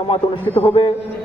জামাত অনুষ্ঠিত হবে।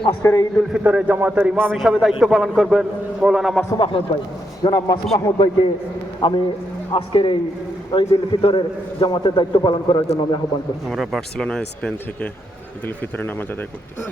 আজকের এই ঈদ উল ফিতরের জামাতের ইমাম হিসাবে দায়িত্ব পালন করবেন মৌলানা মাসুম আহমদ ভাই। জনাব মাসুম আহমদ ভাইকে আমি আজকের এই ঈদ উল ফিতরের জামাতের দায়িত্ব পালন করার জন্য আমি আহ্বান করি আমরা বার্সেলোনা স্পেন থেকে ঈদ উল ফিতরের নামাজ আদায় করতেছি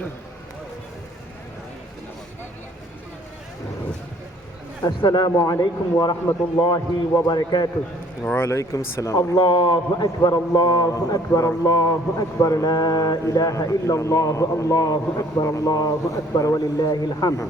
আসসালামু আলাইকুম ওয়া রাহমাতুল্লাহি ওয়া বারাকাতুহু। ওয়ালাইকুম সালাম الله أكبر الله أكبر الله أكبر لا إله إلا الله الله أكبر الله أكبر ولله الحمد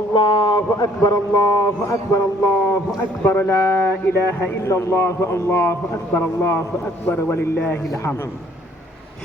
الله أكبر الله أكبر الله أكبر لا إله إلا الله الله أكبر الله أكبر ولله الحمد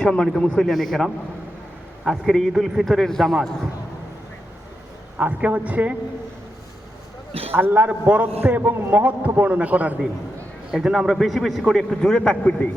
সম্মানিত মুসলিয়ান কেরাম আজকের ঈদ উল ফিতরের জামাত আজকে হচ্ছে আল্লাহর বরত্ব এবং মহত্ব বর্ণনা করার দিন এর জন্য আমরা বেশি বেশি করে একটু জুড়ে তাকবির দিই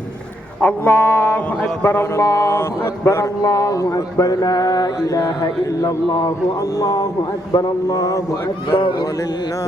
আল্লাহ আকবর আল্লাহ আকবর আল্লাহ আকবর লা ইলাহা ইল্লাল্লাহু আল্লাহু আকবর আল্লাহু আকবর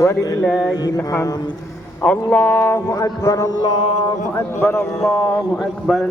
ওয়ালিল্লাহিল হামদ আল্লাহ আকবর আল্লাহু আকবর আল্লাহু আকবর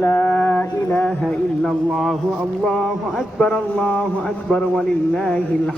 আকবর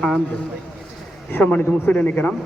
আকবর সম্মানিত মুসলিম কেরাম,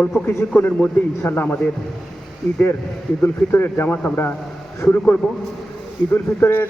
অল্প কিছুক্ষণের মধ্যে ইনশাল্লাহ আমাদের ঈদের, ঈদুল ফিতরের জামাত আমরা শুরু করব। ঈদুল ফিতরের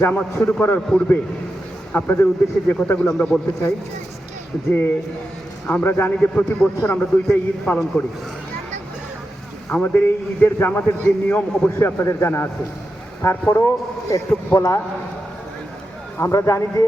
জামাত শুরু করার পূর্বে আপনাদের উদ্দেশ্যে যে কথাগুলো আমরা বলতে চাই, যে আমরা জানি যে প্রতি বছর আমরা দুইটা ঈদ পালন করি। আমাদের এই ঈদের জামাতের যে নিয়ম অবশ্যই আপনাদের জানা আছে। তারপরেও একটু বলা, আমরা জানি যে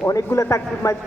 অনেকগুলো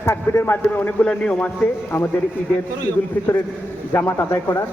তাকবিরের মাধ্যমে অনেকগুলো নিয়ম আছে। আমাদের ঈদের ঈদুল ফিতরের জামাত আদায় করার।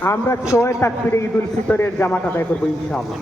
আমরা ছয় তাকবিরে ঈদুল ফিতরের জামাত আদায় করব ইনশাআল্লাহ।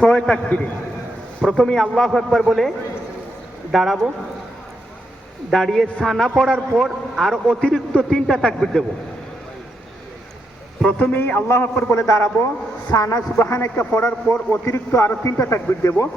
ছয় তাকবিরে। প্রথমেই আল্লাহ একবার বলে, দাঁড়াবো। দাঁড়িয়ে সানা পড়ার পর আর অতিরিক্ত তিনটা তাকবির দেবো। প্রথমেই আল্লাহ আকবর বলে, দাঁড়াবো। সানা সুবাহানাকা পড়ার পর অতিরিক্ত আরও তিনটা তাকবির দেব।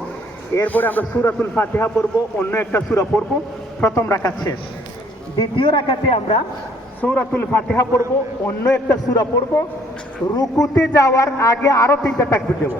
এরপরে আমরা সুরাতুল ফাতেহা পড়ব অন্য একটা সুরা পড়ব প্রথম রাখাত শেষ। দ্বিতীয় রাখাতে আমরা সৌরাতুল ফাতেহা পড়ব অন্য একটা সুরা পড়ব। রুকুতে যাওয়ার আগে আরও তিনটা তাকবির দেব।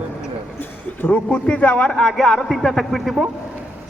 রুকুতে যাওয়ার আগে আরও তিনটা তাকবির দেব।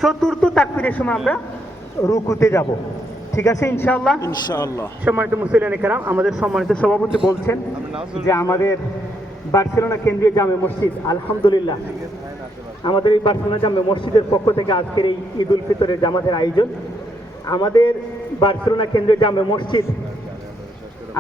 চতুর্থ তাকবিরের সময় আমরা রুকুতে যাব। ঠিক আছে ইনশাআল্লাহ? ইনশাআল্লাহ। সম্মানিত মুসলিম আমাদের সম্মানিত সভাপতি বলছেন যে আমাদের বার্সেলোনা কেন্দ্রীয় জামে মসজিদ, আলহামদুলিল্লাহ। আমাদের এই বার্সেলোনা জামে মসজিদের পক্ষ থেকে আজকের এই ঈদ উল ফিতরের জামাতের আয়োজন। আমাদের বার্সেলোনা কেন্দ্রীয় জামে মসজিদ,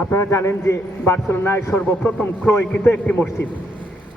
আপনারা জানেন যে বার্সেলোনায় সর্বপ্রথম ক্রয়কৃত একটি মসজিদ।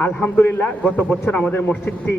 আলহামদুলিল্লাহ, গত বছর আমাদের মসজিদটি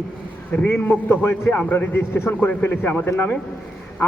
ঋণ মুক্ত হয়েছে, আমরা রেজিস্ট্রেশন করে ফেলেছি আমাদের নামে।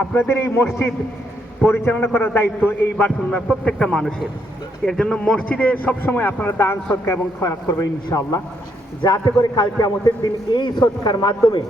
আপনাদের এই মসজিদ পরিচালনা করার দায়িত্ব এই বার্সেলোনার প্রত্যেকটা মানুষের। এর জন্য মসজিদে সবসময় আপনারা দান সৎকা এবং খরাত করবেন ইনশাআল্লাহ। যাতে করে কালকে আমাদের দিন এই সৎকার মাধ্যমে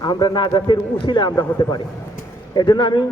আমরা না জাতের উশিলা আমরা হতে পারি। এজন্য আমি,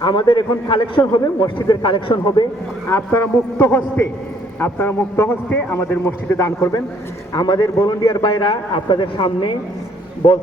আমাদের এখন কালেকশন হবে, মসজিদের কালেকশন হবে। আপনারা মুক্ত হস্তে, আপনারা মুক্ত হস্তে আমাদের মসজিদে দান করবেন। আমাদের ভলেন্টিয়ার ভাইরা আপনাদের সামনে বল